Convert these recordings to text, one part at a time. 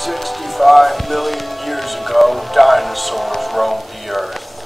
65 million years ago, dinosaurs roamed the earth.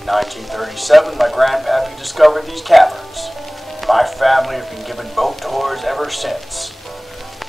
In 1937, my grandpappy discovered these caverns. My family have been given boat tours ever since.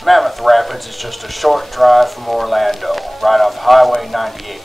Mammoth Rapids is just a short drive from Orlando, right off Highway 98.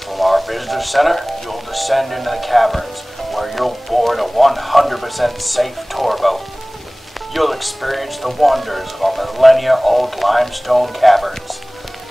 From our visitor center, you'll descend into the caverns, where you'll board a 100% safe tour boat. You'll experience the wonders of our millennia-old limestone caverns,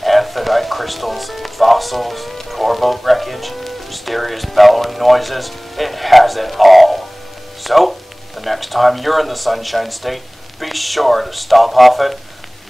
amphitrite crystals, fossils, tour boat wreckage, mysterious bellowing noises. It has it all. So, the next time you're in the Sunshine State, be sure to stop off at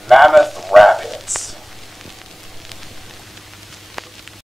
Mammoth